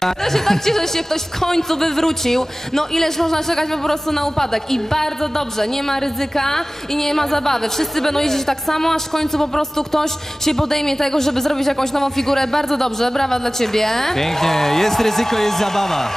dla... Ja się tak cieszę, że się ktoś w końcu wywrócił. No ileż można czekać po prostu na upadek. I bardzo dobrze, nie ma ryzyka i nie ma zabawy. Wszyscy będą jeździć tak samo, aż w końcu po prostu ktoś się podejmie tego, żeby zrobić jakąś nową figurę. Bardzo dobrze, brawa dla ciebie. Pięknie, jest ryzyko, jest zabawa.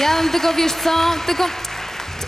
Ja mam tylko, wiesz co, tylko...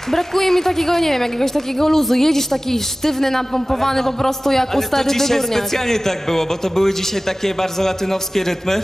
Brakuje mi takiego, nie wiem, jakiegoś takiego luzu. Jedziesz taki sztywny, napompowany po prostu jak u Ale to stary dzisiaj wygórniak. specjalnie tak było, bo to były dzisiaj takie bardzo latynowskie rytmy.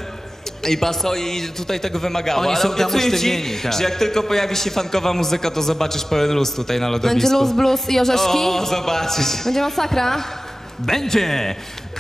I baso i tutaj tego wymagało. Oni Ale są tam obiecuję usztywnieni, ci, tak. że jak tylko pojawi się fankowa muzyka, to zobaczysz pełen luz tutaj na lodowisku. Będzie luz, blues i orzeszki. O, zobaczysz. Będzie masakra. Będzie!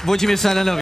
Włodzimierz Szalanowi.